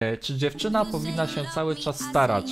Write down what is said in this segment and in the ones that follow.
E, Czy dziewczyna powinna się cały czas starać?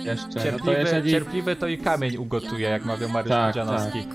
Jeszcze. No to Cierpliwy, jeżeli... cierpliwy to i kamień ugotuje, jak mawiał Mariusz Tak, Pudzianowski.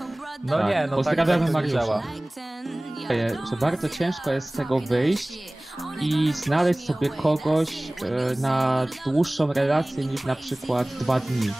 No Tak. nie, no tak, Pozdrawiamy tak to działa. że bardzo ciężko jest z tego wyjść i znaleźć sobie kogoś e, na dłuższą relację niż na przykład dwa dni.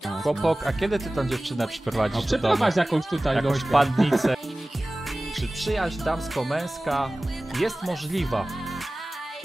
Tak. Chłopok, a kiedy ty tą dziewczynę No, przyprowadzisz do domu? przeprowadź jakąś tutaj Jakąś lożkę. pannicę. Czy przyjaźń damsko-męska jest możliwa?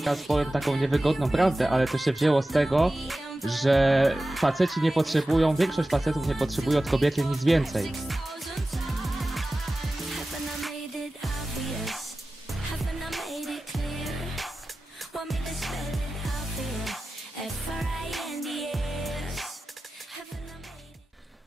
Teraz powiem taką niewygodną prawdę, ale to się wzięło z tego, że faceci nie potrzebują, większość facetów nie potrzebuje od kobiety nic więcej.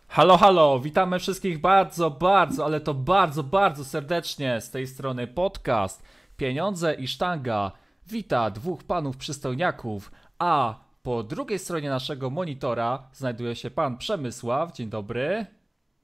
Halo, halo, witamy wszystkich bardzo, bardzo, ale to bardzo, bardzo serdecznie z tej strony podcast Pieniądze i Sztanga. Wita dwóch panów przystojniaków, a po drugiej stronie naszego monitora znajduje się pan Przemysław. Dzień dobry.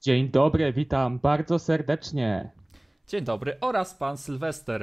Dzień dobry, witam bardzo serdecznie. Dzień dobry oraz pan Sylwester.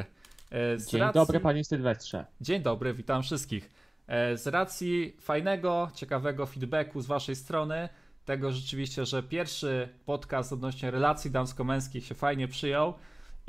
E, z Dzień racji- dobry panie Sylwestrze. Dzień dobry, witam wszystkich. E, Z racji fajnego, ciekawego feedbacku z Waszej strony, tego rzeczywiście, że pierwszy podcast odnośnie relacji damsko-męskich się fajnie przyjął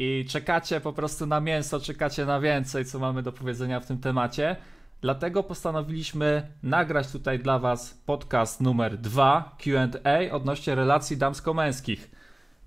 i czekacie po prostu na mięso, czekacie na więcej, co mamy do powiedzenia w tym temacie. Dlatego postanowiliśmy nagrać tutaj dla Was podcast numer 2 QA odnośnie relacji damsko-męskich.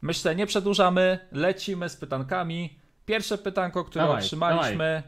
Myślę, nie przedłużamy, lecimy z pytankami. Pierwsze pytanko, które Dawaj, otrzymaliśmy.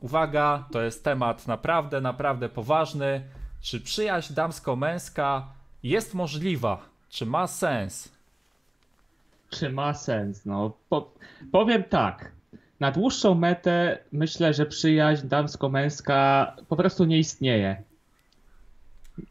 Uwaga, to jest temat naprawdę, naprawdę poważny. Czy przyjaźń damsko-męska jest możliwa? Czy ma sens? Czy ma sens? No, po, powiem tak. Na dłuższą metę myślę, że przyjaźń damsko-męska po prostu nie istnieje.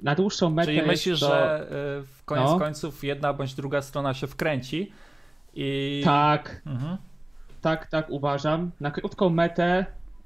Na dłuższą metę. Czyli myślisz, to... że y, w koniec No. końców jedna bądź druga strona się wkręci i... Tak, Mhm. tak, tak uważam. Na krótką metę,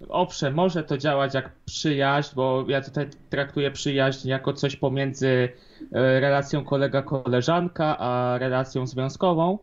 owszem, może to działać jak przyjaźń, bo ja tutaj traktuję przyjaźń jako coś pomiędzy e, relacją kolega-koleżanka, a relacją związkową.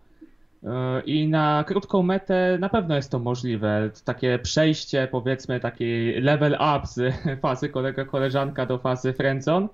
I na krótką metę na pewno jest to możliwe. Takie przejście, powiedzmy, taki level up z fazy kolega-koleżanka do fazy friendzone,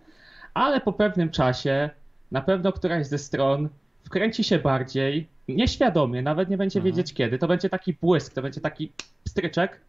ale po pewnym czasie na pewno któraś ze stron wkręci się bardziej, nieświadomie, nawet nie będzie Mhm. wiedzieć kiedy. To będzie taki błysk, to będzie taki stryczek.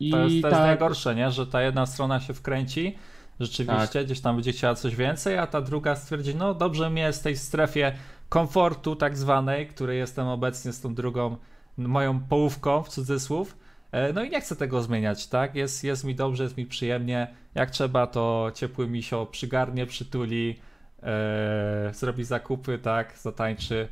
I To jest, to jest ta- najgorsze, nie? że ta jedna strona się wkręci, rzeczywiście Tak. gdzieś tam będzie chciała coś więcej, a ta druga stwierdzi, no dobrze mi jest w tej strefie komfortu tak zwanej, której jestem obecnie z tą drugą moją połówką w cudzysłów. E, No i nie chcę tego zmieniać, tak? Jest, jest mi dobrze, jest mi przyjemnie. Jak trzeba, to ciepły misio przygarnie, przytuli, e, zrobi zakupy, tak? Zatańczy.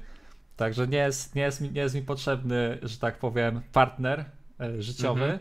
Także nie jest, nie, jest mi, nie jest mi potrzebny, że tak powiem, partner e, życiowy. Mhm.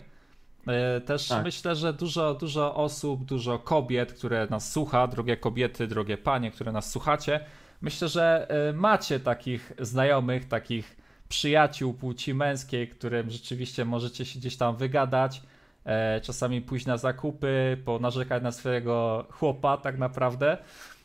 Też Tak. myślę, że dużo, dużo osób, dużo kobiet, które nas słucha, drogie kobiety, drogie panie, które nas słuchacie, myślę, że e, macie takich znajomych, takich przyjaciół płci męskiej, którym rzeczywiście możecie się gdzieś tam wygadać, e, czasami pójść na zakupy, ponarzekać na swojego chłopa tak naprawdę.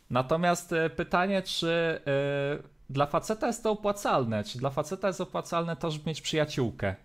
Natomiast e, pytanie, czy e, dla faceta jest to opłacalne? Czy dla faceta jest opłacalne to, żeby mieć przyjaciółkę?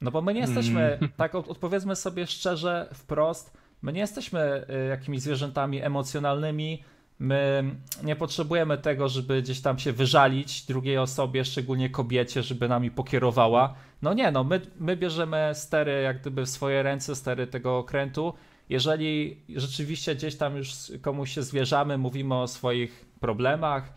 No bo my nie jesteśmy, tak od- odpowiedzmy sobie szczerze, wprost, my nie jesteśmy y, jakimiś zwierzętami emocjonalnymi, my nie potrzebujemy tego, żeby gdzieś tam się wyżalić drugiej osobie, szczególnie kobiecie, żeby nami pokierowała. No nie, no my, my bierzemy stery jak gdyby w swoje ręce, stery tego okrętu. Jeżeli rzeczywiście gdzieś tam już komuś się zwierzamy, mówimy o swoich problemach,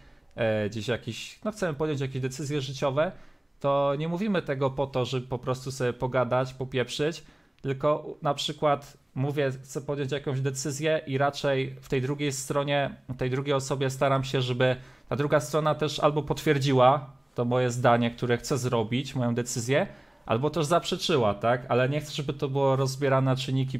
e, gdzieś jakiś, no chcemy podjąć jakieś decyzje życiowe, to nie mówimy tego po to, żeby po prostu sobie pogadać, popieprzyć, tylko na przykład mówię, chcę podjąć jakąś decyzję i raczej w tej drugiej stronie, tej drugiej osobie staram się, żeby ta druga strona też albo potwierdziła to moje zdanie, które chcę zrobić, moją decyzję, albo też zaprzeczyła, tak? Ale nie chcę, żeby to było rozbierane na czynniki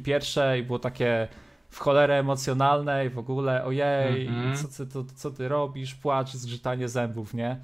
pierwsze i było takie w cholerę emocjonalne i w ogóle ojej, Mhm. co, ty, to, co ty robisz, płacz, zgrzytanie zębów, nie?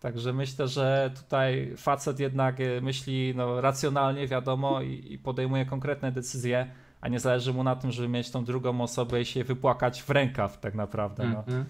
Także myślę, że tutaj facet jednak e, myśli no, racjonalnie, wiadomo, i, i podejmuje konkretne decyzje, a nie zależy mu na tym, żeby mieć tą drugą osobę i się wypłakać w rękaw tak naprawdę. No, Mhm.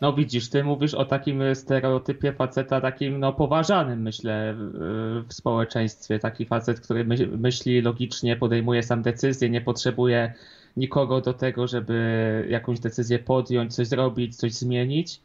No widzisz, ty mówisz o takim stereotypie faceta, takim no poważanym myślę w- w społeczeństwie. Taki facet, który my- myśli logicznie, podejmuje sam decyzje, nie potrzebuje nikogo do tego, żeby jakąś decyzję podjąć, coś zrobić, coś zmienić.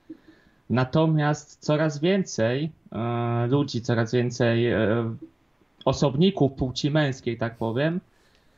Natomiast coraz więcej e, ludzi, coraz więcej e, osobników płci męskiej, tak powiem,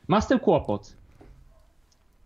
ma z tym kłopot.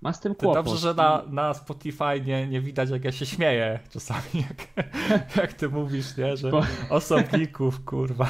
Ma z tym Ty kłopot. Dobrze, że na, na Spotify nie, nie widać, jak ja się śmieję czasami, jak, jak ty mówisz, nie, że Bo- osobników, kurwa.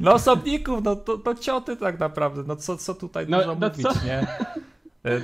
No osobników, no to, to cioty tak naprawdę, no co, co tutaj No- dużo no mówić, co? nie?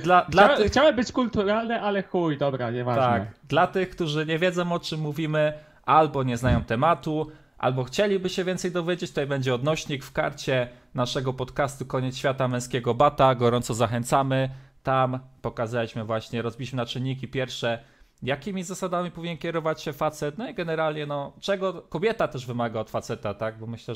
Dla, dla Chcia, tych, Chciałem być kulturalny, ale chuj, dobra, nieważne. tak, dla tych, którzy nie wiedzą o czym mówimy, albo nie znają tematu, albo chcieliby się więcej dowiedzieć, tutaj będzie odnośnik w karcie naszego podcastu Koniec Świata Męskiego Bata, gorąco zachęcamy. Tam pokazaliśmy właśnie, rozbiliśmy na czynniki pierwsze, jakimi zasadami powinien kierować się facet, no i generalnie, no, czego kobieta też wymaga od faceta, tak, bo myślę,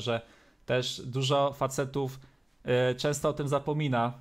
że też dużo facetów y, często o tym zapomina,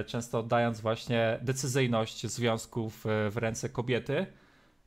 y, często oddając właśnie decyzyjność związków y, w ręce kobiety.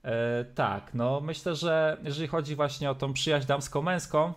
E, tak, no myślę, że jeżeli chodzi właśnie o tą przyjaźń damsko-męską,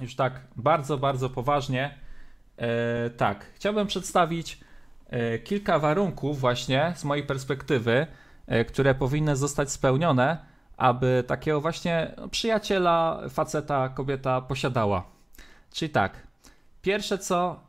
już tak bardzo, bardzo poważnie, e, tak, chciałbym przedstawić e, kilka warunków właśnie z mojej perspektywy, które powinny zostać spełnione, aby takiego właśnie przyjaciela, faceta, kobieta posiadała. Czyli tak, pierwsze co,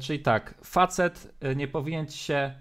czyli tak, facet nie powinien ci się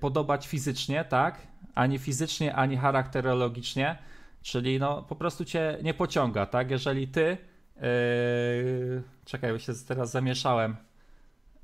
podobać fizycznie, tak? Ani fizycznie, ani charakterologicznie, czyli no po prostu cię nie pociąga, tak? Jeżeli ty, e, czekaj, bo się teraz zamieszałem.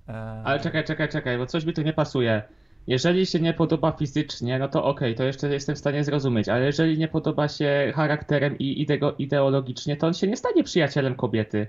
E, Ale czekaj, czekaj, czekaj, bo coś mi tu nie pasuje. Jeżeli się nie podoba fizycznie, no to okej, to jeszcze jestem w stanie zrozumieć, ale jeżeli nie podoba się charakterem i ideologicznie, to on się nie stanie przyjacielem kobiety.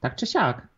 Tak czy siak.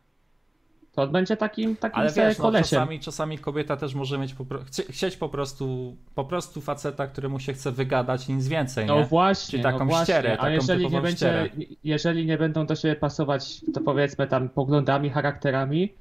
To będzie takim, takim Ale wiesz, no, czasami, czasami kobieta też może mieć po, chcieć po prostu, po prostu faceta, któremu się chce wygadać, nic więcej, No nie? właśnie, Czyli taką no właśnie. ścierę, a taką jeżeli nie, będzie, ścierę. jeżeli nie będą do siebie pasować, to powiedzmy tam poglądami, charakterami,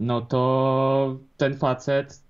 no to ten facet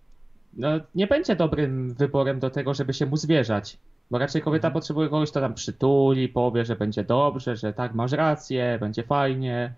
no, nie będzie dobrym wyborem do tego, żeby się mu zwierzać. Bo raczej kobieta Mhm. potrzebuje kogoś, kto tam przytuli, powie, że będzie dobrze, że tak, masz rację, będzie fajnie.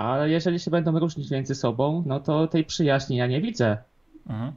Ale jeżeli się będą różnić między sobą, no to tej przyjaźni ja nie widzę. Mhm.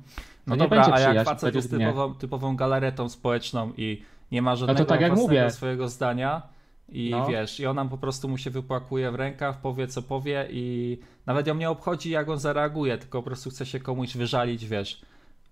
No nie dobra, a jak facet jest typową, typową galaretą społeczną i nie ma żadnego tak jak mówię. swojego zdania i No. wiesz, i ona po prostu mu się wypłakuje w rękach, powie co powie i nawet ją nie obchodzi jak on zareaguje, tylko po prostu chce się komuś wyżalić, wiesz,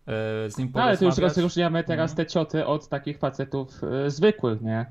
yy, z nim No, ale tu już rozróżniamy teraz Mhm. te cioty od takich facetów y, zwykłych, nie?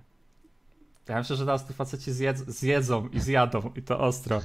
Ja myślę, że teraz tu faceci zjedz, zjedzą i zjadą i to ostro.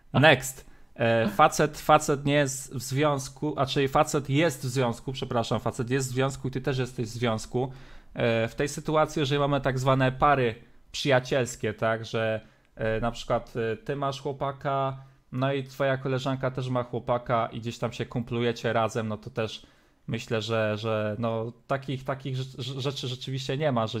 Next. E, Facet, facet nie jest w związku, a czyli facet jest w związku, przepraszam, facet jest w związku i ty też jesteś w związku. E, W tej sytuacji, jeżeli mamy tak zwane pary przyjacielskie, tak, że e, na przykład ty masz chłopaka, no i twoja koleżanka też ma chłopaka i gdzieś tam się kumplujecie razem, no to też myślę, że, że no, takich, takich rzecz- rzeczy rzeczywiście nie ma, że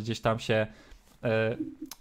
gdzieś tam się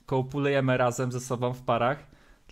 kołpulujemy razem ze sobą w parach,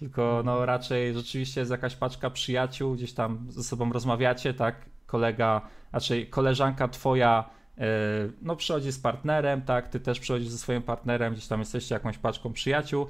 tylko no raczej rzeczywiście jest jakaś paczka przyjaciół, gdzieś tam ze sobą rozmawiacie, tak? Kolega, raczej koleżanka twoja e, no przychodzi z partnerem, tak? Ty też przychodzisz ze swoim partnerem, gdzieś tam jesteście jakąś paczką przyjaciół,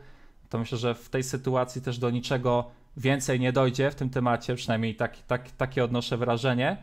to myślę, że w tej sytuacji też do niczego więcej nie dojdzie w tym temacie, przynajmniej tak, tak, takie odnoszę wrażenie.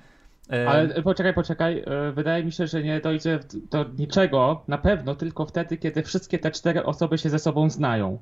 E, Ale poczekaj, poczekaj. y, Wydaje mi się, że nie dojdzie do niczego na pewno tylko wtedy, kiedy wszystkie te cztery osoby się ze sobą znają.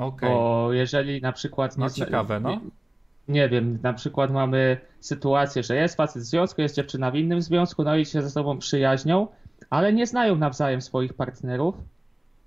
Okej. Bo jeżeli na przykład. No, zna- ciekawe, no. Nie, nie wiem, na przykład mamy sytuację, że jest facet w związku, jest dziewczyna w innym związku, no i się ze sobą przyjaźnią, ale nie znają nawzajem swoich partnerów.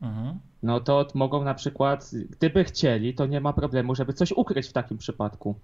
Mhm. No to mogą na przykład, gdyby chcieli, to nie ma problemu, żeby coś ukryć w takim przypadku.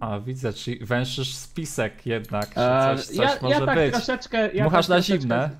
A widzę, czyli węszysz spisek jednak, że E, coś, coś ja, może ja tak być. troszeczkę. Ja Dmuchasz tak na zimne.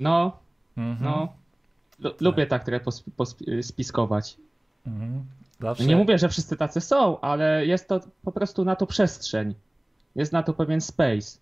No, Mhm. no. Lu- Lubię tak trochę spiskować. Mhm. Nie mówię, że wszyscy tacy są, ale jest to po prostu na to przestrzeń. Jest na to pewien space.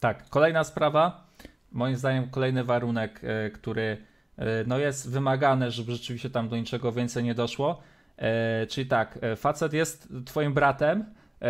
Tak, kolejna sprawa. Moim zdaniem kolejny warunek, e, który e, no jest wymagany, żeby rzeczywiście tam do niczego więcej nie doszło. E, Czyli tak, facet jest twoim bratem,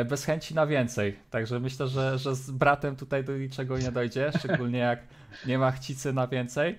bez chęci na więcej. Także myślę, że, że z bratem tutaj do niczego nie dojdzie, szczególnie jak nie ma chcicy na więcej.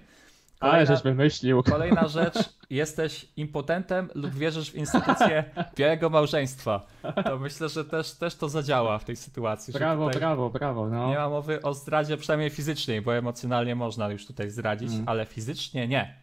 Kolejna, Ale żeś wymyślił. Kolejna rzecz, jesteś impotentem lub wierzysz w instytucję białego małżeństwa. To myślę, że też, też to zadziała w tej sytuacji. Brawo, brawo, brawo. No. Nie ma mowy o zdradzie przynajmniej fizycznej, bo emocjonalnie można już tutaj zdradzić, mm. ale fizycznie nie.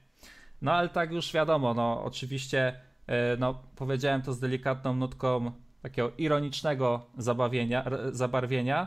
No ale tak już wiadomo, no oczywiście e, no, powiedziałem to z delikatną nutką takiego ironicznego zabawienia, zabarwienia.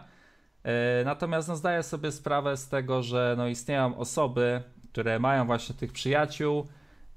E, natomiast no, zdaję sobie sprawę z tego, że no, istnieją osoby, które mają właśnie tych przyjaciół,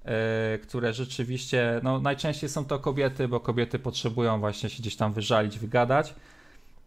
yy, które rzeczywiście, no najczęściej są to kobiety, bo kobiety potrzebują właśnie się gdzieś tam wyżalić, wygadać.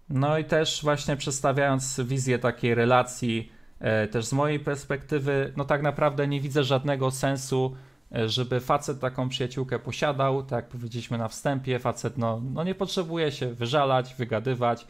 No i też właśnie przedstawiając wizję takiej relacji, yy, też z mojej perspektywy, no tak naprawdę nie widzę żadnego sensu, yy, żeby facet taką przyjaciółkę posiadał, tak jak powiedzieliśmy na wstępie, facet no, no nie potrzebuje się wyżalać, wygadywać.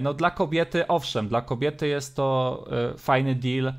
No dla kobiety, owszem, dla kobiety jest to fajny deal,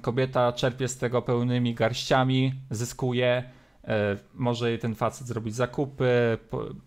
kobieta czerpie z tego pełnymi garściami, zyskuje, e, może jej ten facet zrobić zakupy,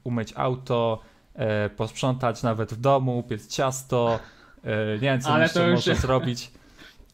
umyć auto, e, posprzątać nawet w domu, upiec ciasto, e, nie wiem co Ale jeszcze może jest... zrobić.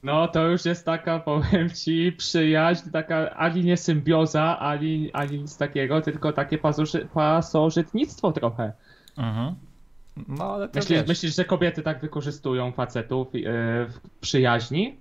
No to już jest taka, powiem ci, przyjaźń, taka ani nie symbioza, ani, ani nic takiego, tylko takie pasożytnictwo trochę. Mhm. No, ale myślisz, myślisz, że kobiety tak wykorzystują facetów w przyjaźni?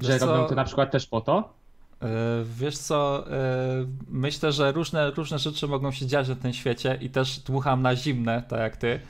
Że co? robią to na przykład też po to? E, wiesz co, e, myślę, że różne, różne rzeczy mogą się dziać na tym świecie i też dmucham na zimne, tak jak ty.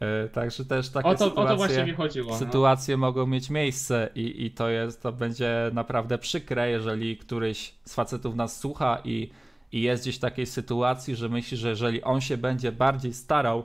E, także też takie o to, sytuacje, o to właśnie mi chodziło, no. sytuacje no. mogą mieć miejsce i, i to jest, to będzie naprawdę przykre, jeżeli któryś z facetów nas słucha i, i jest gdzieś w takiej sytuacji, że myśli, że jeżeli on się będzie bardziej starał,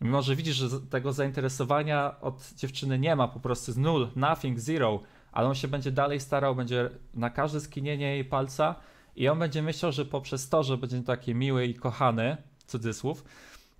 mimo że widzisz, że tego zainteresowania od dziewczyny nie ma, po prostu z nul, nothing, zero, ale on się będzie dalej starał, będzie na każde skinienie jej palca i on będzie myślał, że poprzez to, że będzie taki miły i kochany, cudzysłów,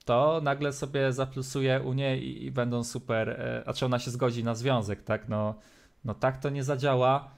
to nagle sobie zaplusuje u niej i, i będą super, e, znaczy ona się zgodzi na związek, tak, no, no tak to nie zadziała,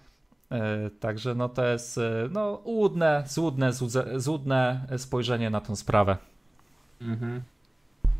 e, także no to jest e, no łudne, złudne, złudne spojrzenie na tą sprawę. Mhm.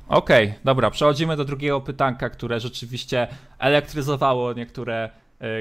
Okej, okay, dobra, przechodzimy do drugiego pytanka, które rzeczywiście elektryzowało niektóre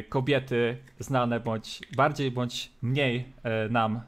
kobiety znane bądź bardziej bądź mniej e, nam e,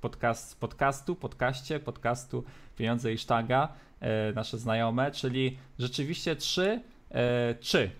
podcast, podcastu, podcaście, podcastu Pieniądze i Sztanga, nasze znajome, czyli rzeczywiście trzy, czy,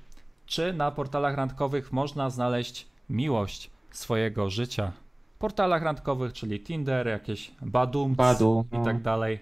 czy na portalach randkowych można znaleźć miłość swojego życia. Portalach randkowych, czyli Tinder, jakieś Badum Badu, i tak no. dalej.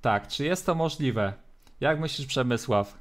Tak, czy jest to możliwe? Jak myślisz, Przemysław?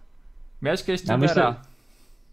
Miałeś kiedyś Tindera? Ja myślę,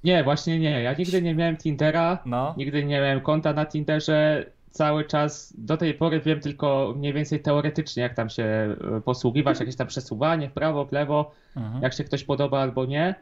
nie, właśnie nie. Ja nigdy nie miałem Tindera, no. nigdy nie miałem konta na Tinderze. Cały czas do tej pory wiem tylko mniej więcej teoretycznie, jak tam się e, posługiwać, jakieś tam przesuwanie w prawo, w lewo, mhm. jak się ktoś podoba albo nie.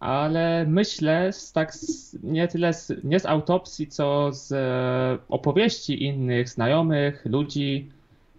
Ale myślę, z tak z, nie tyle z, nie z autopsji, co z e, opowieści innych znajomych, ludzi,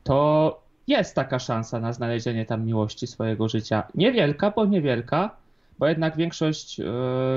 to jest taka szansa na znalezienie tam miłości swojego życia. Niewielka, bo niewielka, bo jednak większość e,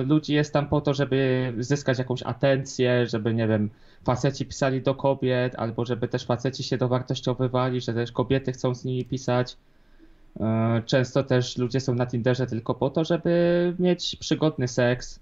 ludzi jest tam po to, żeby zyskać jakąś atencję, żeby, nie wiem, faceci pisali do kobiet, albo żeby też faceci się dowartościowywali, że też kobiety chcą z nimi pisać. E, często też ludzie są na Tinderze tylko po to, żeby mieć przygodny seks,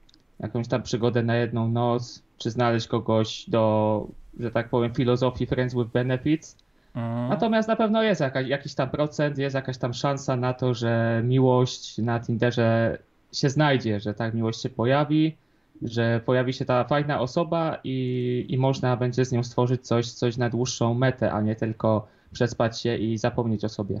jakąś tam przygodę na jedną noc, czy znaleźć kogoś do, że tak powiem, filozofii Friends with Benefits Mhm. Natomiast na pewno jest jakaś, jakiś tam procent, jest jakaś tam szansa na to, że miłość na Tinderze się znajdzie, że tak miłość się pojawi, że pojawi się ta fajna osoba i, i można będzie z nią stworzyć coś, coś na dłuższą metę, a nie tylko przespać się i zapomnieć o sobie.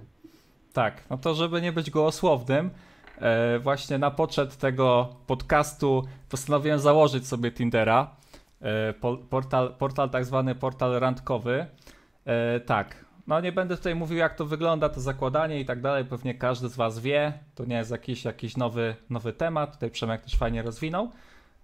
Tak, no to żeby nie być gołosłownym, e, właśnie na poczet tego podcastu postanowiłem założyć sobie Tindera, e, portal, portal tak zwany portal randkowy, E, tak. No nie będę tutaj mówił jak to wygląda, to zakładanie i tak dalej, pewnie każdy z was wie, to nie jest jakiś, jakiś nowy, nowy temat, tutaj Przemek też fajnie rozwinął.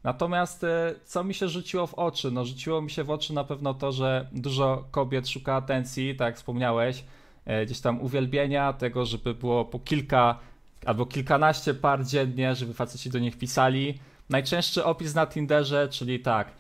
Natomiast e, co mi się rzuciło w oczy? No rzuciło mi się w oczy na pewno to, że dużo kobiet szuka atencji, tak jak wspomniałeś, e, gdzieś tam uwielbienia, tego, żeby było po kilka albo kilkanaście par dziennie, żeby faceci do nich pisali. Najczęstszy opis na Tinderze, czyli tak,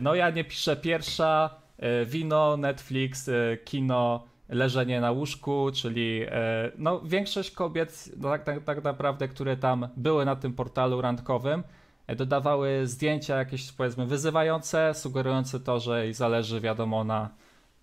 no ja nie piszę pierwsza, E, wino, Netflix, e, kino, leżenie na łóżku, czyli e, no, większość kobiet, no, tak, tak, tak naprawdę, które tam były na tym portalu randkowym, e, dodawały zdjęcia jakieś powiedzmy wyzywające, sugerujące to, że jej zależy wiadomo na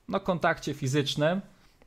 no, kontakcie fizycznym.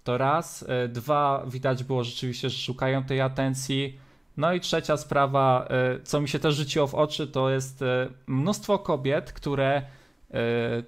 To raz. E, dwa, widać było rzeczywiście, że szukają tej atencji. No i trzecia sprawa, co mi się też rzuciło w oczy, to jest mnóstwo kobiet, które E,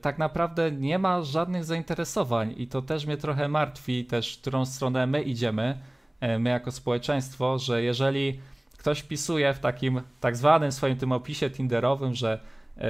tak naprawdę nie ma żadnych zainteresowań i to też mnie trochę martwi, też w którą stronę my idziemy, e, my jako społeczeństwo, że jeżeli ktoś pisuje w takim tak zwanym swoim tym opisie tinderowym, że e,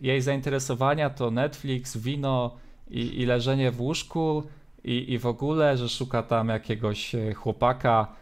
jej zainteresowania to Netflix, wino i, i leżenie w łóżku i, i w ogóle, że szuka tam jakiegoś chłopaka, E,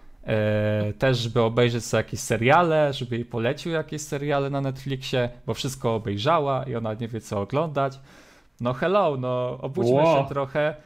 też, żeby obejrzeć sobie jakieś seriale, żeby jej polecił jakieś seriale na Netflixie, bo wszystko obejrzała i ona nie wie co oglądać. No hello, no obudźmy wow. się trochę.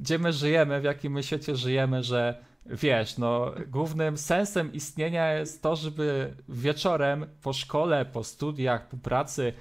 Gdzie my żyjemy, w jakim my świecie żyjemy, że wiesz, no głównym sensem istnienia jest to, żeby wieczorem po szkole, po studiach, po pracy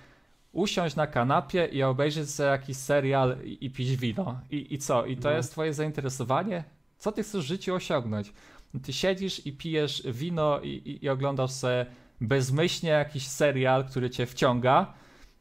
usiąść na kanapie i obejrzeć sobie jakiś serial i, i pić wino. I, I co? I to no. jest twoje zainteresowanie? Co ty chcesz w życiu osiągnąć? Ty siedzisz i pijesz wino i, i, i oglądasz sobie bezmyślnie jakiś serial, który cię wciąga.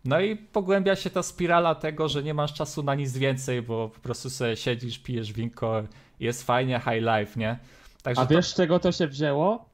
No i pogłębia się ta spirala tego, że nie masz czasu na nic więcej, bo po prostu sobie siedzisz, pijesz winko, jest fajnie, high life, nie? Także A wiesz, to... czego to się wzięło?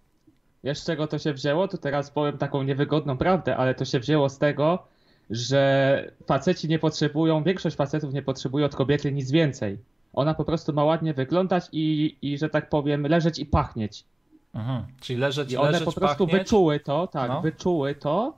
Wiesz, czego to się wzięło? To teraz powiem taką niewygodną prawdę, ale to się wzięło z tego, że faceci nie potrzebują, większość facetów nie potrzebuje od kobiety nic więcej. Ona po prostu ma ładnie wyglądać i, i że tak powiem, leżeć i pachnieć. Mhm. Czyli leżeć, I one leżeć, po prostu pachnieć. wyczuły to, tak, no. wyczuły to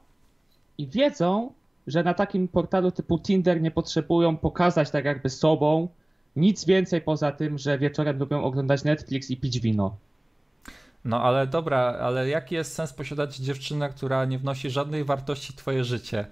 i wiedzą, że na takim portalu typu Tinder nie potrzebują pokazać tak jakby sobą nic więcej poza tym, że wieczorem lubią oglądać Netflix i pić wino. No ale dobra, ale jaki jest sens posiadać dziewczynę, która nie wnosi żadnej wartości w twoje życie?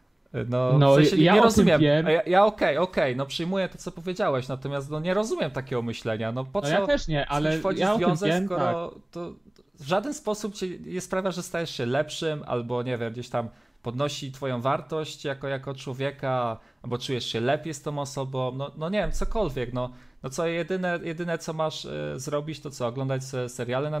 No, no w sensie ja nie rozumiem. Ja, ja okej, okay, okej, okay, no przyjmuję to, co powiedziałeś, natomiast no nie rozumiem takiego myślenia. No po co no ja też nie, ale wchodzi ja związek, wiem, skoro tak. to w żaden sposób ci nie sprawia, że stajesz się lepszym, albo nie wiem, gdzieś tam podnosi twoją wartość jako, jako człowieka, albo czujesz się lepiej z tą osobą, no, no nie wiem, cokolwiek, no, no co jedyne, jedyne co masz y, zrobić, to co, oglądać seriale na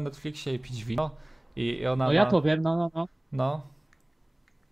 Netflixie i pić wino i, i ona No ma... ja to wiem, no, no, no. No,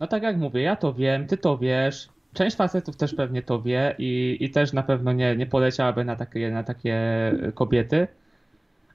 no tak jak mówię, ja to wiem, ty to wiesz. Część facetów też pewnie to wie i, i też na pewno nie, nie poleciałaby na takie, na takie kobiety.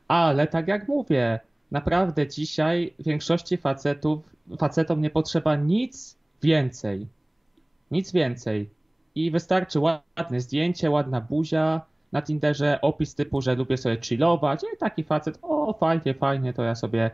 Ale tak jak mówię, naprawdę dzisiaj większości facetów, facetom nie potrzeba nic więcej. Nic więcej. I wystarczy ładne zdjęcie, ładna buzia na Tinderze, opis typu, że lubię sobie chillować. I taki facet, o fajnie, fajnie, to ja sobie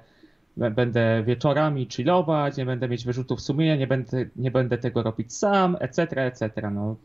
będę wieczorami chillować, nie będę mieć wyrzutów sumienia, nie będę, nie będę tego robić sam, etc., etc. No,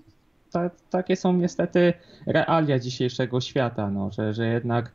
ta, takie są niestety realia dzisiejszego świata, no, że, że jednak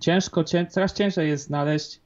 ciężko, cię, coraz ciężej jest znaleźć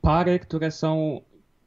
pary, które są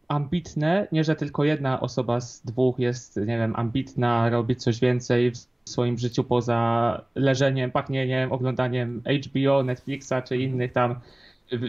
ambitne, nie że tylko jedna osoba z dwóch jest, nie wiem, ambitna, robi coś więcej w swoim życiu poza leżeniem, pachnieniem, oglądaniem HBO, Netflixa czy innych tam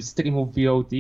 streamów VOD,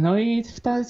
no i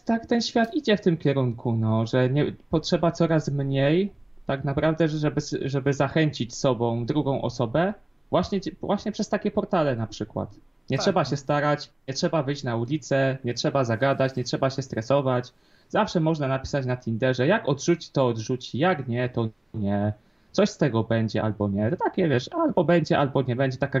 tak ten świat idzie w tym kierunku, no, że nie, potrzeba coraz mniej tak naprawdę, żeby, żeby zachęcić sobą drugą osobę, właśnie, właśnie przez takie portale na przykład. Nie tak. trzeba się starać, nie trzeba wyjść na ulicę, nie trzeba zagadać, nie trzeba się stresować. Zawsze można napisać na Tinderze, jak odrzuci, to odrzuci, jak nie, to nie. Coś z tego będzie albo nie. To takie wiesz, albo będzie, albo nie będzie, taka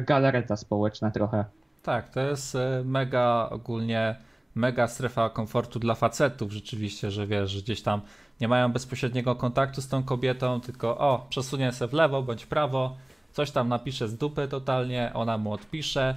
galareta społeczna trochę. Tak, to jest e, mega ogólnie mega strefa komfortu dla facetów rzeczywiście, że wiesz, że gdzieś tam nie mają bezpośredniego kontaktu z tą kobietą, tylko o, przesunie się w lewo bądź w prawo, coś tam napisze z dupy totalnie, ona mu odpisze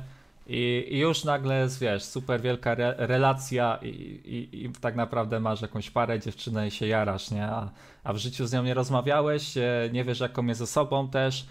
i, i już nagle jest, wiesz, super wielka re, relacja i, i, i, tak naprawdę masz jakąś parę, dziewczynę i się jarasz, nie? A, a w życiu z nią nie rozmawiałeś, e, nie wiesz jaką jest osobą też,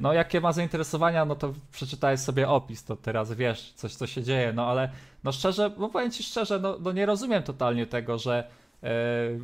no, jakie ma zainteresowania, no to przeczytałeś sobie opis, to teraz wiesz, coś co się dzieje, no ale no szczerze, bo powiem ci szczerze, no, no nie rozumiem totalnie tego, że yy,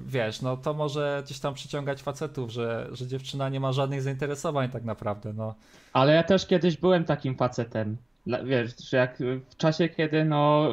wiesz, no to może gdzieś tam przyciągać facetów, że, że dziewczyna nie ma żadnych zainteresowań tak naprawdę, no. Ale ja też kiedyś byłem takim facetem, wiesz, że jak w czasie, kiedy no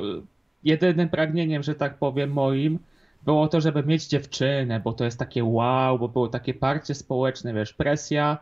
jedynym pragnieniem, że tak powiem moim, było to, żeby mieć dziewczynę, bo to jest takie wow, bo było takie parcie społeczne, wiesz, presja,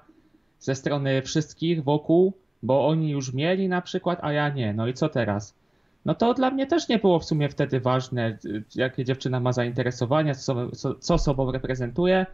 ze strony wszystkich wokół, bo oni już mieli na przykład, a ja nie. No i co teraz? No to dla mnie też nie było w sumie wtedy ważne, jakie dziewczyna ma zainteresowania, co, co, co sobą reprezentuje,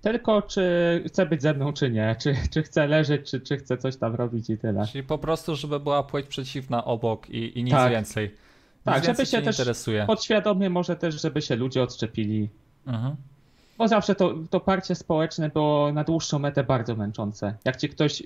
tylko czy chce być ze mną, czy nie, czy, czy chce leżeć, czy, czy chce coś tam robić i tyle. Czyli po prostu, żeby była płeć przeciwna obok i, i nic tak. więcej. Nic tak, żeby się też interesuje. podświadomie może też, żeby się ludzie odczepili. Mhm. Bo zawsze to, to parcie społeczne było na dłuższą metę bardzo męczące. Jak ci ktoś y,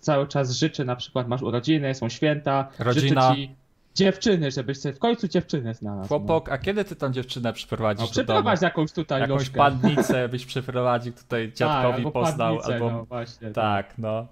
cały czas życzy, na przykład masz urodziny, są święta, Rodzina. życzy ci dziewczyny, żebyś sobie w końcu dziewczynę znalazł. Chłopok, no. a kiedy ty tą dziewczynę przyprowadzisz no, przyprowadź jakąś tutaj Jakąś lożkę. pannicę byś przyprowadził tutaj dziadkowi tak, poznał. Albo... No, właśnie, tak, tak, no.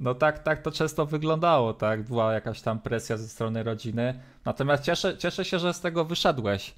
No tak, tak to często wyglądało, tak? Była jakaś tam presja ze strony rodziny. Natomiast cieszę, cieszę się, że z tego wyszedłeś.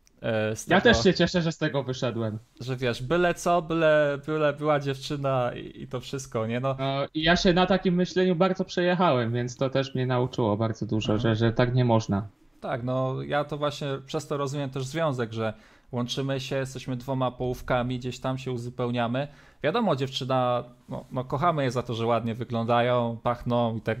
E, ja też się cieszę, że z tego wyszedłem. Że wiesz, byle co, byle, byle była dziewczyna i, i to wszystko, nie no. no. I ja się na takim myśleniu bardzo przejechałem, więc to też mnie nauczyło bardzo dużo, że, że tak nie można. Tak, no ja to właśnie przez to rozumiem też związek, że łączymy się, jesteśmy dwoma połówkami, gdzieś tam się uzupełniamy. Wiadomo, dziewczyna, no, no kochamy je za to, że ładnie wyglądają, pachną i tak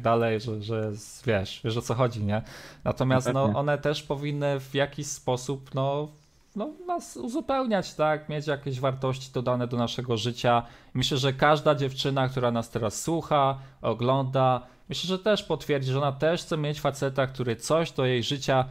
dalej, że, że wiesz, wiesz o co chodzi, nie? Natomiast no, one też powinny w jakiś sposób, no, no, nas uzupełniać, tak? Mieć jakieś wartości dodane do naszego życia. Myślę, że każda dziewczyna, która nas teraz słucha, ogląda, myślę, że też potwierdzi, że ona też chce mieć faceta, który coś do jej życia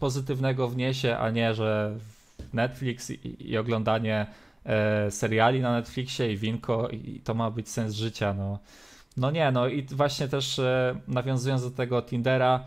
pozytywnego wniesie, a nie, że Netflix i, i oglądanie e, seriali na Netflixie i winko i to ma być sens życia, no. No nie, no i właśnie też e, nawiązując do tego Tindera,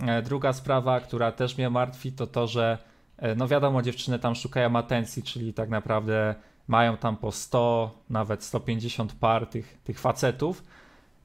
e, druga sprawa, która też mnie martwi, to to, że e, no wiadomo, dziewczyny tam szukają atencji, czyli tak naprawdę mają tam po 100, nawet 150 par tych, tych facetów.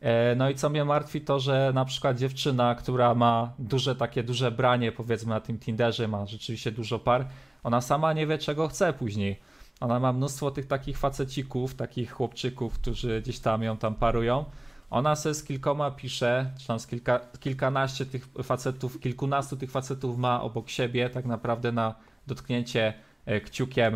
E, no i co mnie martwi, to że na przykład dziewczyna, która ma duże takie duże branie, powiedzmy na tym Tinderze, ma rzeczywiście dużo par, ona sama nie wie, czego chce później. Ona ma mnóstwo tych takich facecików, takich chłopczyków, którzy gdzieś tam ją tam parują. Ona se z kilkoma pisze, czy tam z kilka, kilkanaście tych facetów, kilkunastu tych facetów ma obok siebie, tak naprawdę na dotknięcie e, kciukiem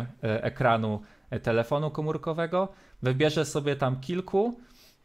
e, ekranu e, telefonu komórkowego. Wybierze sobie tam kilku,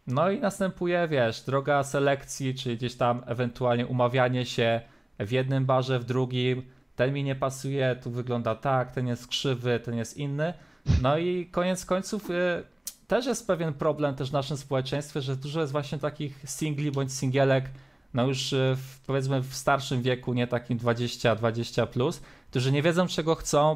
no i następuje, wiesz, droga selekcji, czyli gdzieś tam ewentualnie umawianie się w jednym barze, w drugim, ten mi nie pasuje, tu wygląda tak, ten jest krzywy, ten jest inny. No i koniec końców y, też jest pewien problem też w naszym społeczeństwie, że dużo jest właśnie takich singli bądź singielek, no już y, w, powiedzmy w starszym wieku, nie takim 20-20 plus, którzy nie wiedzą czego chcą,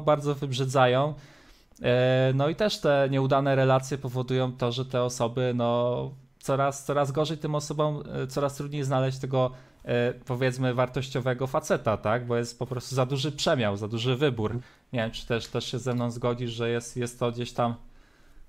bardzo wybrzydzają. Y, no i też te nieudane relacje powodują to, że te osoby no coraz, coraz gorzej tym osobom, coraz trudniej znaleźć tego powiedzmy wartościowego faceta, tak? Bo jest po prostu za duży przemiał, za duży wybór. Nie wiem, czy też, też się ze mną zgodzisz, że jest, jest to gdzieś tam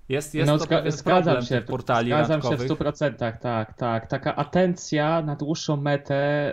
jest, jest no, to zgadzam się, portali Zgadzam się w 100%, tak, tak. Taka atencja na dłuższą metę,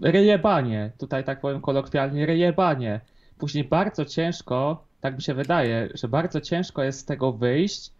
yy, ryjebanie, tutaj tak powiem kolokwialnie, ryjebanie. Później bardzo ciężko, tak mi się wydaje, że bardzo ciężko jest z tego wyjść,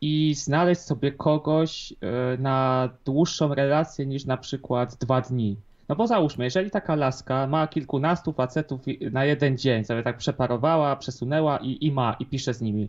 i znaleźć sobie kogoś e, na dłuższą relację niż na przykład dwa dni. No bo załóżmy, jeżeli taka laska ma kilkunastu facetów na jeden dzień, sobie tak przeparowała, przesunęła i, i ma, i pisze z nimi,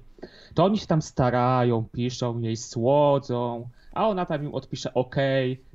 to oni się tam starają, piszą jej, słodzą, a ona tam im odpisze ok,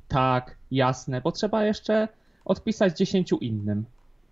tak, jasne, bo trzeba jeszcze odpisać dziesięciu innym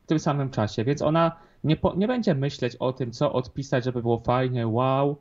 w tym samym czasie, więc ona nie, po, nie będzie myśleć o tym, co odpisać, żeby było fajnie, wow,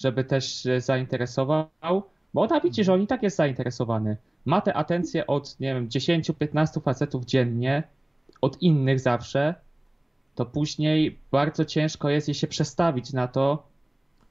żeby też zainteresował, bo ona widzi, że on i tak jest zainteresowany. Ma tę atencję od, nie wiem, 10-15 facetów dziennie, od innych zawsze, to później bardzo ciężko jest jej się przestawić na to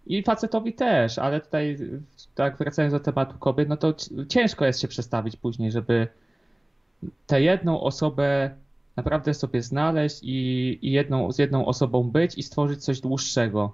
i facetowi też, ale tutaj tak wracając do tematu kobiet, no to ciężko jest się przestawić później, żeby tę jedną osobę naprawdę sobie znaleźć i, i jedną, z jedną osobą być i stworzyć coś dłuższego.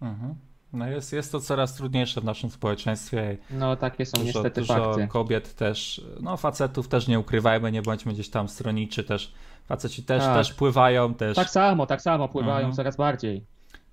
Mhm. No jest, jest to coraz trudniejsze w naszym społeczeństwie. No takie są dużo, niestety dużo fakty. kobiet też, no facetów też nie ukrywajmy, nie bądźmy gdzieś tam stroniczy też. Faceci też, tak. też pływają też. Tak samo, tak samo pływają mhm. coraz bardziej.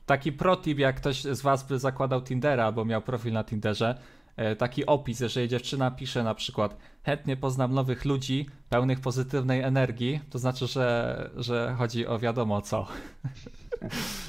Taki protip, jak ktoś z was by zakładał Tindera, bo miał profil na Tinderze, e, taki opis, jeżeli dziewczyna pisze na przykład chętnie poznam nowych ludzi, pełnych pozytywnej energii, to znaczy, że, że chodzi o wiadomo co.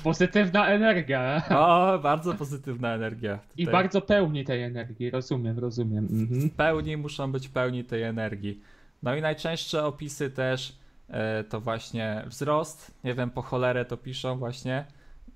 Pozytywna energia. O, bardzo pozytywna energia. I bardzo pełni tej energii, rozumiem, rozumiem. Mhm. Pełni muszą być pełni tej energii. No i najczęstsze opisy też e, to właśnie wzrost. Nie wiem, po cholerę to piszą właśnie,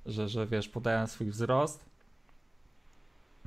że, że wiesz, podają swój wzrost.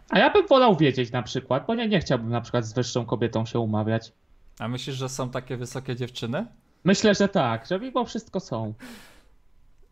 A ja bym wolał wiedzieć na przykład, bo nie, nie chciałbym na przykład z wyższą kobietą się umawiać. A myślisz, że są takie wysokie dziewczyny? Myślę, że tak, że mimo wszystko są.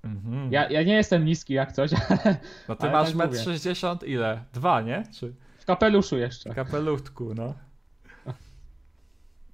Mhm. Ja, ja nie jestem niski jak coś, No ty ale masz tak metr mówię. 60 ile? Dwa, nie? Czy w kapeluszu jeszcze. w kapeluszku, no.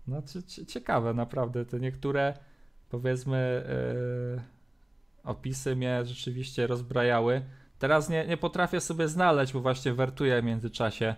No cie- cie- ciekawe naprawdę, te niektóre powiedzmy e, opisy mnie rzeczywiście rozbrajały. Teraz nie, nie potrafię sobie znaleźć, bo właśnie wertuję w międzyczasie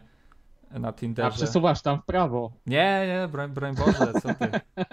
na A Tinderze. przesuwasz tam w prawo. Nie, nie, broń, broń Boże, co ty?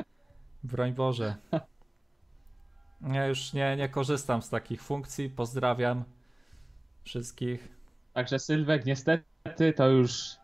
Broń Boże. Ja już nie, nie korzystam z takich funkcji. Pozdrawiam wszystkich. Także Sylwek niestety to już,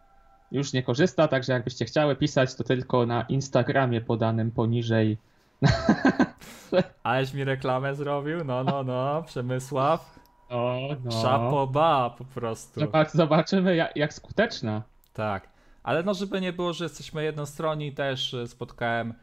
już nie korzysta, także jakbyście chciały pisać, to tylko na Instagramie podanym poniżej. Aleś mi reklamę zrobił? No, no, no, Przemysław. O, no. Szapoba po prostu. Zobacz, zobaczymy jak, jak skuteczna. Tak. Ale no, żeby nie było, że jesteśmy jednostronni, też e, spotkałem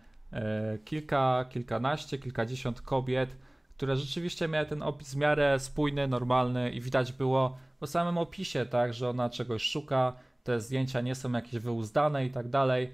kilka, kilkanaście, kilkadziesiąt kobiet, które rzeczywiście miały ten opis w miarę spójny, normalny i widać było po samym opisie, tak, że ona czegoś szuka, te zdjęcia nie są jakieś wyuzdane i tak dalej.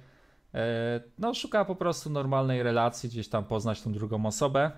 E, no, szuka po prostu normalnej relacji, gdzieś tam poznać tą drugą osobę.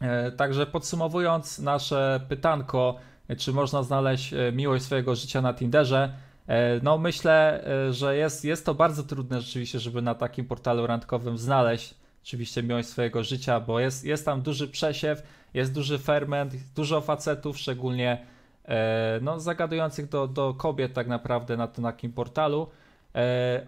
E, Także podsumowując nasze pytanko, e, czy można znaleźć e, miłość swojego życia na Tinderze, e, no myślę, e, że jest, jest to bardzo trudne rzeczywiście, żeby na takim portalu randkowym znaleźć oczywiście miłość swojego życia, bo jest, jest tam duży przesiew, jest duży ferment, dużo facetów, szczególnie e, no, zagadujących do, do kobiet tak naprawdę na tym takim portalu. E,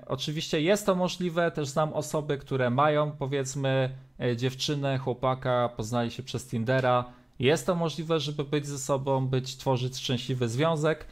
oczywiście jest to możliwe, też znam osoby, które mają powiedzmy e, dziewczynę, chłopaka, poznali się przez Tindera. Jest to możliwe, żeby być ze sobą, być, tworzyć szczęśliwy związek.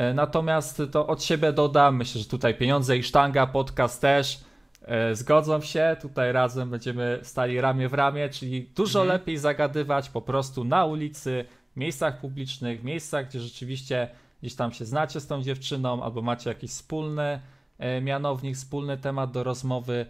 E, Natomiast to od siebie dodam, myślę, że tutaj pieniądze i sztanga, podcast też e, zgodzą się. Tutaj razem będziemy stali ramię w ramię, czyli dużo Mhm. lepiej zagadywać po prostu na ulicy, miejscach publicznych, miejscach, gdzie rzeczywiście gdzieś tam się znacie z tą dziewczyną, albo macie jakiś wspólny e, mianownik, wspólny temat do rozmowy.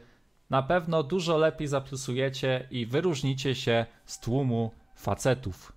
Na pewno dużo lepiej zaplusujecie i wyróżnicie się z tłumu facetów.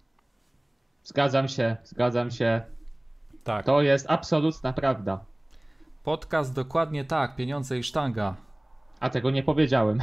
Zgadzam się, zgadzam się. Tak. To jest absolutna prawda. Podcast dokładnie tak, pieniądze i sztanga. A tego nie powiedziałem.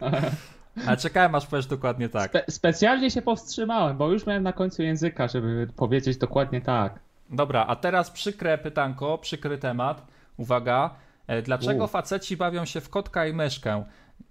Ale czekałem aż powiesz dokładnie tak. Spe- specjalnie się powstrzymałem, bo już miałem na końcu języka, żeby powiedzieć dokładnie tak. Dobra, a teraz przykre pytanko, przykry temat. Uwaga. E, Dlaczego U. faceci bawią się w kotka i myszkę?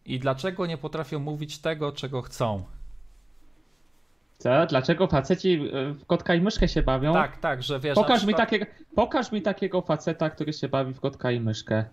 I dlaczego nie potrafią mówić tego, czego chcą? Co? Dlaczego faceci e, w kotka i myszkę się bawią? Tak, tak, że wiesz. Pokaż, mi przykład, takiego, pokaż mi takiego faceta, który się bawi w kotka i myszkę.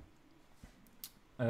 e,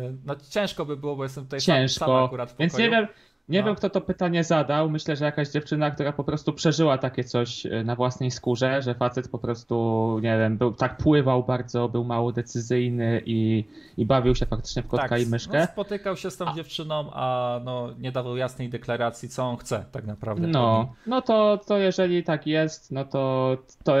No ciężko by było, bo jestem tutaj sam, sam Ciężko. akurat w Więc pokoju. nie wiem, nie No. wiem, kto to pytanie zadał. Myślę, że jakaś dziewczyna, która po prostu przeżyła takie coś e, na własnej skórze, że facet po prostu, nie wiem, był tak pływał bardzo, był mało decyzyjny i, i bawił się faktycznie w kotka tak, i myszkę. No, spotykał się z tą dziewczyną, a no, nie dawał jasnej deklaracji, co on chce tak naprawdę. No, no to, to jeżeli tak jest, no to to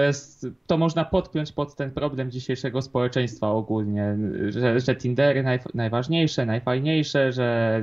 jest, to można podpiąć pod ten problem dzisiejszego społeczeństwa ogólnie, że, że Tindery naj, najważniejsze, najfajniejsze, że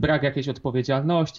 brak jakiejś odpowiedzialności,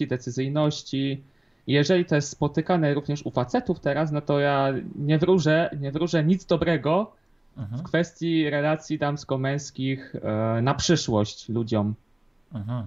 decyzyjności. Jeżeli to jest spotykane również u facetów teraz, no to ja nie wróżę, nie wróżę nic dobrego Mhm, w kwestii relacji damsko-męskich e, na przyszłość ludziom. mhm.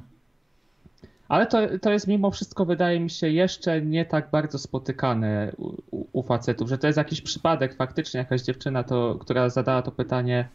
Ale to, to jest mimo wszystko, wydaje mi się, jeszcze nie tak bardzo spotykane u, u, u facetów, że to jest jakiś przypadek, faktycznie jakaś dziewczyna, to, która zadała to pytanie,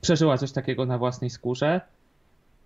przeżyła coś takiego na własnej skórze,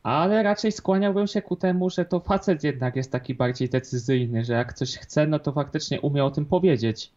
ale raczej skłaniałbym się ku temu, że to facet jednak jest taki bardziej decyzyjny, że jak coś chce, no to faktycznie umie o tym powiedzieć.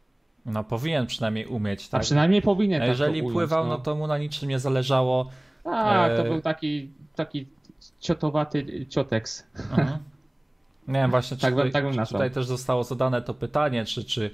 No powinien przynajmniej umieć, A tak? przynajmniej powinien A tak jeżeli to ująć, pływał, no. no to mu na niczym nie zależało. Tak, to e, był taki, taki ciotowaty cioteks. Mhm. Nie wiem, właśnie, czy, Tak tutaj, tak czy tutaj też zostało zadane to pytanie, czy, czy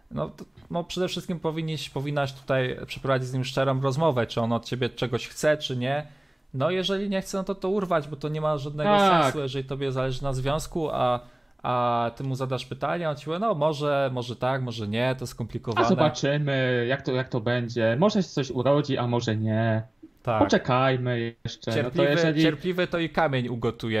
no, to, no przede wszystkim powinniś, powinnaś tutaj przeprowadzić z nim szczerą rozmowę, czy on od ciebie czegoś chce, czy nie. No jeżeli nie chce, no to to urwać, bo to nie ma żadnego Tak. sensu, jeżeli tobie zależy na związku, a, a ty mu zadasz pytanie, on ci powie, no może, może tak, może nie, to skomplikowane. A zobaczymy, jak to, jak to będzie. Może się coś urodzi, a może nie. tak. Poczekajmy jeszcze. Cierpliwy, no to jeżeli... cierpliwy to i kamień ugotuje,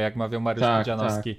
jak mawiał Mariusz Tak, Pudzianowski.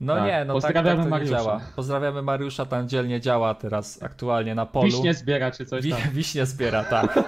No Tak. nie, no tak, tak Pozdrawiamy to nie Mariusza. działa. Pozdrawiamy Mariusza, tam dzielnie działa teraz aktualnie na polu. Wiśnie zbiera czy coś tam. wiśnie zbiera, tak.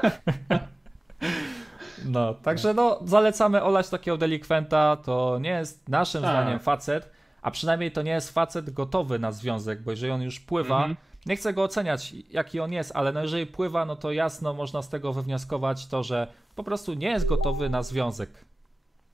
No, także no, zalecamy olać takiego delikwenta, to nie jest naszym Tak. zdaniem facet, a przynajmniej to nie jest facet gotowy na związek, bo jeżeli on już pływa, Mhm. nie chcę go oceniać, jaki on jest, ale no jeżeli pływa, no to jasno można z tego wywnioskować to, że po prostu nie jest gotowy na związek.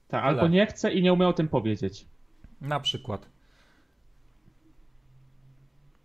Tak, albo nie chce i nie umie o tym powiedzieć. Na przykład.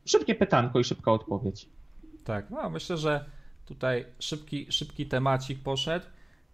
Szybkie pytanko i szybka odpowiedź. Tak, no myślę, że tutaj szybki, szybki temacik poszedł.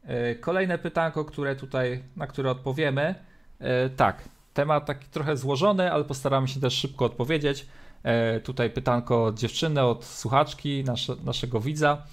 E, Kolejne pytanko, które tutaj, na które odpowiemy. E, Tak, temat taki trochę złożony, ale postaramy się też szybko odpowiedzieć. E, Tutaj pytanko od dziewczyny, od słuchaczki, nasze, naszego widza.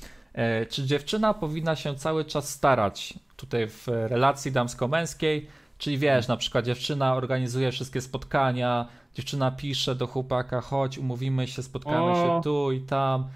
Czy dziewczyna powinna się cały czas starać tutaj w relacji damsko-męskiej? Czyli wiesz, na przykład dziewczyna organizuje wszystkie spotkania, dziewczyna pisze do chłopaka, chodź, umówimy się, spotkamy O. się tu i tam,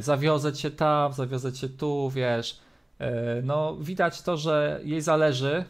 zawiozę cię tam, zawiozę cię tu, wiesz. E, no widać to, że jej zależy,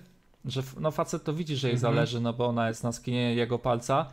że no facet to widzi, że jej Mhm. zależy, no bo ona jest na skinie jego palca.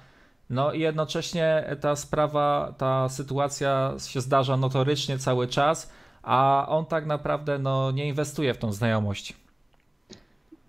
No i jednocześnie ta sprawa, ta sytuacja się zdarza notorycznie cały czas, a on tak naprawdę no, nie inwestuje w tą znajomość.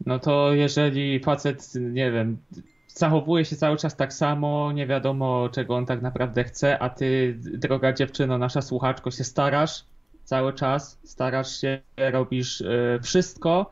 No to jeżeli facet, nie wiem, zachowuje się cały czas tak samo, nie wiadomo czego on tak naprawdę chce, a ty, droga dziewczyno, nasza słuchaczko, się starasz cały czas, starasz się, robisz e, wszystko,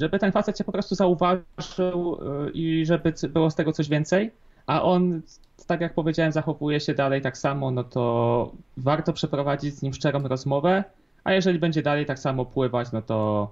żeby ten facet cię po prostu zauważył e, i żeby było z tego coś więcej, a on, tak jak powiedziałem, zachowuje się dalej tak samo, no to warto przeprowadzić z nim szczerą rozmowę, a jeżeli będzie dalej tak samo pływać, no to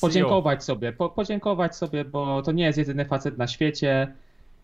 podziękować sobie, po, podziękować sobie, bo to nie jest jedyny facet na świecie.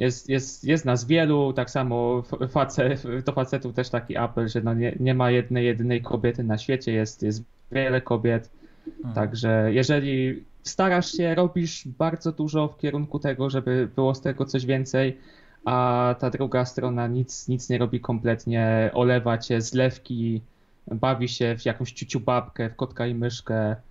Jest, jest, jest nas wielu, tak samo facet, do facetów też taki apel, że no nie, nie ma jednej, jedynej kobiety na świecie, jest, jest wiele kobiet. Mhm. Także jeżeli starasz się, robisz bardzo dużo w kierunku tego, żeby było z tego coś więcej, a ta druga strona nic, nic nie robi kompletnie, olewa cię, zlewki, bawi się w jakąś ciuciu babkę, w kotka i myszkę.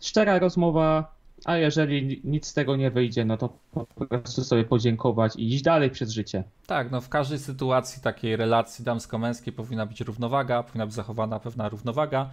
Szczera rozmowa, a jeżeli ni- nic z tego nie wyjdzie, no to po prostu sobie podziękować i iść dalej przez życie. Tak, no w każdej sytuacji takiej relacji damsko-męskiej powinna być równowaga, powinna być zachowana pewna równowaga.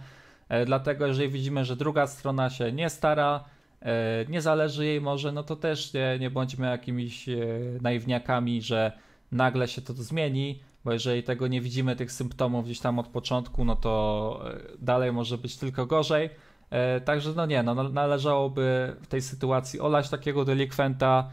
E, dlatego, jeżeli widzimy, że druga strona się nie stara, e, nie zależy jej może, no to też nie, nie bądźmy jakimiś e, naiwniakami, że nagle się to zmieni, bo jeżeli tego nie widzimy, tych symptomów gdzieś tam od początku, no to dalej może być tylko gorzej. E, Także no nie, no nale- należałoby w tej sytuacji olać takiego delikwenta,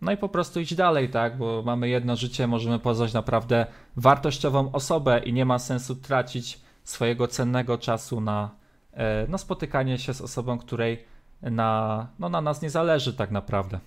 no i po prostu iść dalej, tak? Bo mamy jedno życie, możemy poznać naprawdę wartościową osobę i nie ma sensu tracić swojego cennego czasu na, e, na spotykanie się z osobą, której na, no, na nas nie zależy tak naprawdę.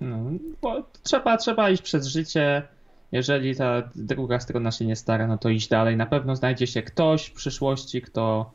No, bo trzeba, trzeba iść przez życie. Jeżeli ta druga strona się nie stara, no to iść dalej. Na pewno znajdzie się ktoś w przyszłości, kto,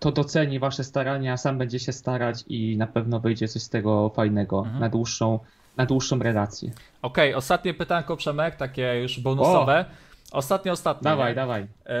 kto doceni wasze starania, sam będzie się starać i na pewno wyjdzie coś z tego fajnego Mhm. na, dłuższą, na dłuższą relację. Okej, ostatnie pytanko, Przemek, takie już bonusowe. Ostatnie, ostatnie. Dawaj, nie? dawaj. E,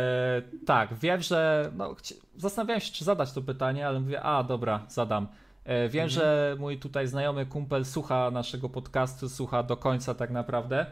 tak, wiem, że. No, zastanawiałem się, czy zadać to pytanie, ale mówię, a dobra, zadam. E, wiem, Mhm. że mój tutaj znajomy kumpel słucha naszego podcastu, słucha do końca tak naprawdę.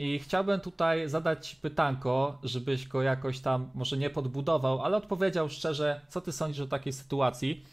I chciałbym tutaj zadać pytanko, żebyś go jakoś tam może nie podbudował, ale odpowiedział szczerze, co ty sądzisz o takiej sytuacji.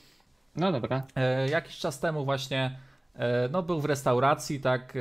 No dobra. E, jakiś czas temu właśnie e, no, był w restauracji, tak, e,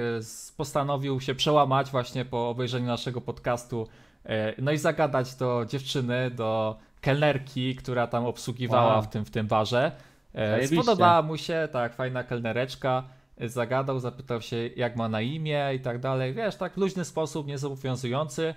postanowił się przełamać właśnie po obejrzeniu naszego podcastu, e, no i zagadać do dziewczyny, do kelnerki, która tam obsługiwała Wow. w, tym, w tym barze. E, Zajebiście. Spodobała mu się, tak, fajna kelnereczka, zagadał, zapytał się jak ma na imię i tak dalej, wiesz, tak w luźny sposób, niezobowiązujący,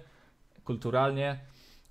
kulturalnie.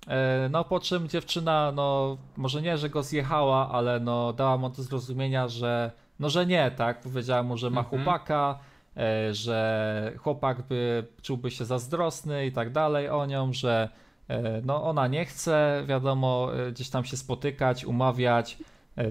E, No po czym dziewczyna, no może nie, że go zjechała, ale no dała mu do zrozumienia, że no że nie, tak? Powiedziała mu, że ma Mhm. chłopaka, e, że chłopak by czułby się zazdrosny i tak dalej o nią, że e, no ona nie chce, wiadomo, gdzieś tam się spotykać, umawiać,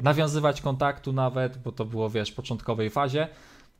nawiązywać kontaktu nawet, bo to było, wiesz, w początkowej fazie.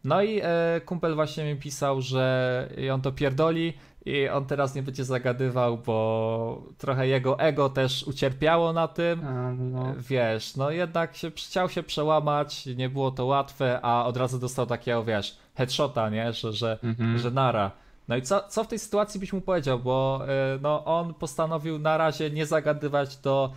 No i e, kumpel właśnie mi pisał, że on to pierdoli i on teraz nie będzie zagadywał, bo trochę jego ego też ucierpiało na tym. A, no. Wiesz, no jednak się, chciał się przełamać, nie było to łatwe, a od razu dostał takiego, wiesz, headshota, nie, że, że, Mhm. że nara. No i co, co w tej sytuacji byś mu powiedział, bo y, no, on postanowił na razie nie zagadywać do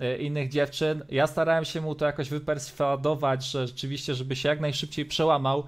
y, innych dziewczyn. Ja starałem się mu to jakoś wyperswadować, że rzeczywiście, żeby się jak najszybciej przełamał,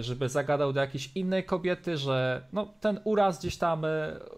żeby zagadał do jakiejś innej kobiety, że no, ten uraz gdzieś tam y,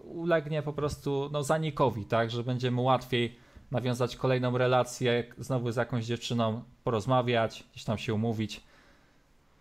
ulegnie po prostu no, zanikowi, tak, że będzie mu łatwiej nawiązać kolejną relację, znowu z jakąś dziewczyną porozmawiać, gdzieś tam się umówić.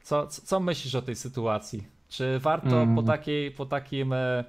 Co, co, co myślisz o tej sytuacji? Czy warto Mm. po, takiej, po takim e,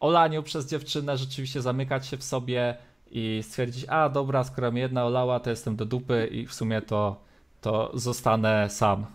olaniu przez dziewczynę rzeczywiście zamykać się w sobie i stwierdzić, a dobra, skoro mnie jedna olała, to jestem do dupy i w sumie to, to zostanę sam.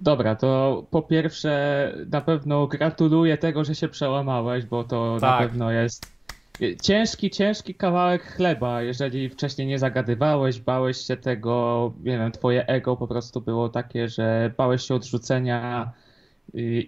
Dobra, to po pierwsze na pewno gratuluję tego, że się przełamałeś, bo to na Tak. pewno jest ciężki, ciężki kawałek chleba. Jeżeli wcześniej nie zagadywałeś, bałeś się tego, nie wiem, twoje ego po prostu było takie, że bałeś się odrzucenia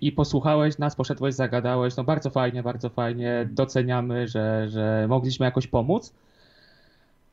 i posłuchałeś nas, poszedłeś, zagadałeś. No bardzo fajnie, bardzo fajnie. Doceniamy, że, że mogliśmy jakoś pomóc.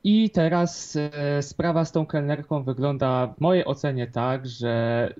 I teraz e, sprawa z tą kelnerką wygląda w mojej ocenie tak, że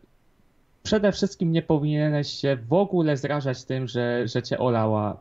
przede wszystkim nie powinieneś się w ogóle zrażać tym, że, że cię olała.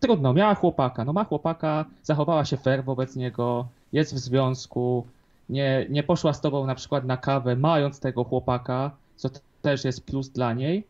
Trudno, miała chłopaka. No ma chłopaka, zachowała się fair wobec niego, jest w związku, nie, nie poszła z tobą na przykład na kawę, mając tego chłopaka, co też jest plus dla niej,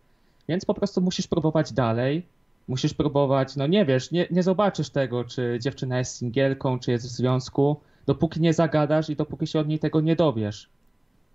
więc po prostu musisz próbować dalej. Musisz próbować, no nie wiesz, nie, nie zobaczysz tego, czy dziewczyna jest singielką, czy jest w związku, dopóki nie zagadasz i dopóki się od niej tego nie dowiesz.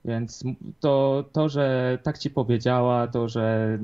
Więc to, to, że tak ci powiedziała, to, że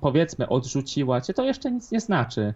powiedzmy odrzuciła cię, to jeszcze nic nie znaczy.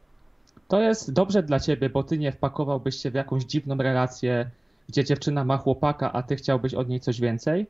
To jest dobrze dla ciebie, bo ty nie wpakowałbyś się w jakąś dziwną relację, gdzie dziewczyna ma chłopaka, a ty chciałbyś od niej coś więcej.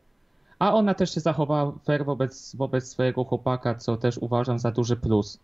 A ona też się zachowała fair wobec, wobec swojego chłopaka, co też uważam za duży plus.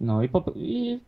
No i po, i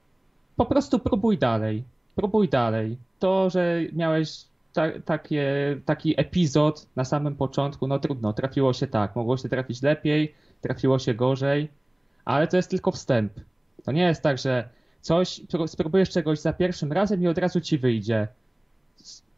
po prostu próbuj dalej. Próbuj dalej. To, że miałeś ta, takie, taki epizod na samym początku, no trudno, trafiło się tak. Mogło się trafić lepiej, trafiło się gorzej, ale to jest tylko wstęp. To nie jest tak, że coś, pró- spróbujesz czegoś za pierwszym razem i od razu ci wyjdzie.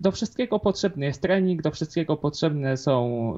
Do wszystkiego potrzebny jest trening, do wszystkiego potrzebne są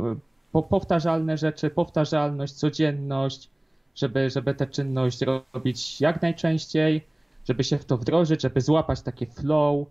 po, powtarzalne rzeczy, powtarzalność, codzienność, żeby, żeby tę czynność robić jak najczęściej, żeby się w to wdrożyć, żeby złapać takie flow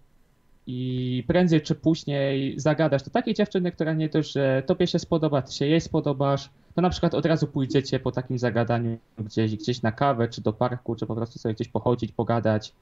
i prędzej czy później zagadać do takiej dziewczyny, która nie dość, że tobie się spodoba, ty się jej spodobasz, to na przykład od razu pójdziecie po takim zagadaniu gdzieś, gdzieś na kawę, czy do parku, czy po prostu sobie gdzieś pochodzić, pogadać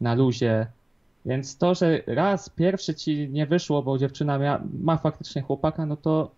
na luzie. Więc to, że raz pierwszy ci nie wyszło, bo dziewczyna mia, ma faktycznie chłopaka, no to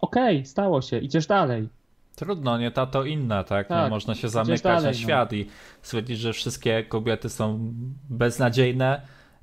okej, stało się, idziesz dalej. Trudno, nie ta to inna, tak? nie Tak, można się zamykać dalej, na no. świat i stwierdzić, że wszystkie kobiety są beznadziejne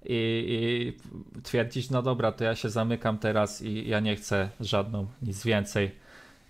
i, i twierdzić, no dobra, to ja się zamykam teraz i ja nie chcę żadną, nic więcej.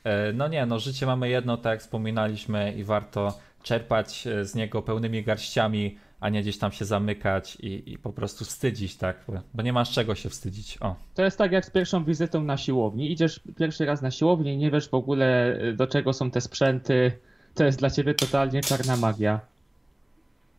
E, No nie, no życie mamy jedno, tak jak wspominaliśmy i warto czerpać e, z niego pełnymi garściami, a nie gdzieś tam się zamykać i, i po prostu wstydzić, tak? Bo, nie masz czego się wstydzić. O. To jest tak jak z pierwszą wizytą na siłowni. Idziesz pierwszy raz na siłownię i nie wiesz w ogóle y, do czego są te sprzęty. To jest dla ciebie totalnie czarna magia.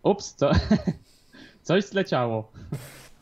Ups, co? Coś zleciało.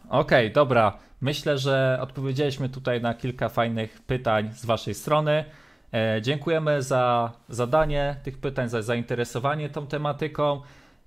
Okej, dobra. Myślę, że odpowiedzieliśmy tutaj na kilka fajnych pytań z Waszej strony. E, dziękujemy za zadanie tych pytań, za zainteresowanie tą tematyką.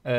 E,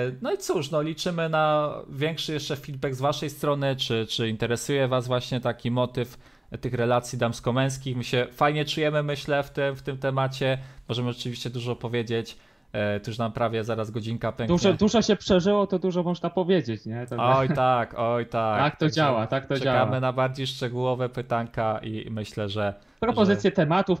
no i cóż, no liczymy na większy jeszcze feedback z Waszej strony, czy, czy interesuje Was właśnie taki motyw tych relacji damsko-męskich. My się fajnie czujemy, myślę, w tym, w tym temacie. Możemy oczywiście dużo powiedzieć. E, tu już nam prawie zaraz godzinka pęknie. Dużo, dużo się przeżyło, to dużo można powiedzieć, nie? To Oj tak, oj tak. Tak to Także działa, tak to Czekamy działa. na bardziej szczegółowe pytanka i myślę, że Propozycje tematów,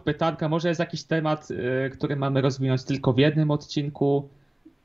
pytanka. Może jest jakiś temat, y, który mamy rozwinąć tylko w jednym odcinku.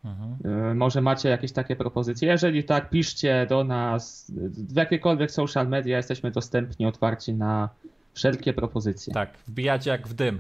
mhm. Y, Może macie jakieś takie propozycje? Jeżeli tak, piszcie do nas w jakiekolwiek social media. Jesteśmy dostępni, otwarci na wszelkie propozycje. tak, wbijać jak w dym.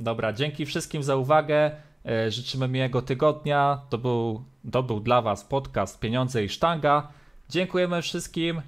Dobra, dzięki wszystkim za uwagę. E, Życzymy miłego tygodnia. To był, to był dla Was podcast Pieniądze i Sztanga. Dziękujemy wszystkim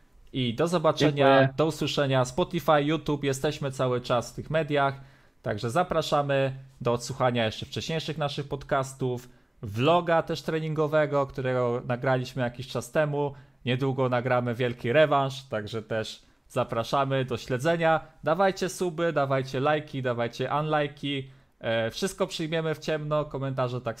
i do zobaczenia, Dziękuję. do usłyszenia. Spotify, YouTube, jesteśmy cały czas w tych mediach. Także zapraszamy do odsłuchania jeszcze wcześniejszych naszych podcastów. vloga też treningowego, którego nagraliśmy jakiś czas temu. Niedługo nagramy wielki rewanż, także też zapraszamy do śledzenia. Dawajcie suby, dawajcie lajki, dawajcie unlajki. E, wszystko przyjmiemy w ciemno, komentarze tak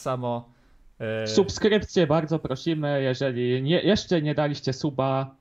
samo. E, Subskrypcje bardzo prosimy, jeżeli nie, jeszcze nie daliście suba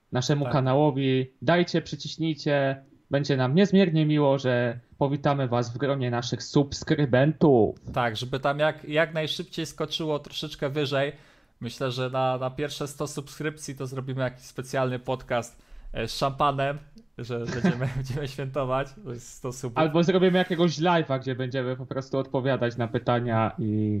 naszemu Tak. kanałowi, dajcie, przyciśnijcie. Będzie nam niezmiernie miło, że powitamy Was w gronie naszych subskrybentów. Tak, żeby tam jak, jak najszybciej skoczyło troszeczkę wyżej. Myślę, że na, na pierwsze 100 subskrypcji to zrobimy jakiś specjalny podcast e, z szampanem, że będziemy, będziemy świętować. To jest 100 subów. Albo zrobimy jakiegoś live'a, gdzie będziemy po prostu odpowiadać na pytania i,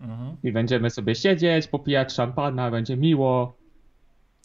Mhm. i będziemy sobie siedzieć, popijać szampana, będzie miło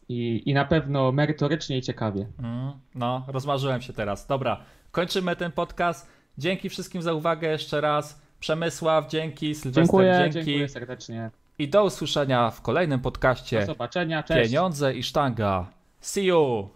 i, i na pewno merytorycznie i ciekawie. Mm, No, rozmarzyłem się teraz. Dobra, kończymy ten podcast. Dzięki wszystkim za uwagę jeszcze raz. Przemysław, dzięki, Sylwester, Dziękuję, dzięki. dziękuję serdecznie. I do usłyszenia w kolejnym Do podcaście zobaczenia, cześć. Pieniądze i sztanga. See you!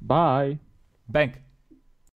Bye. Bank.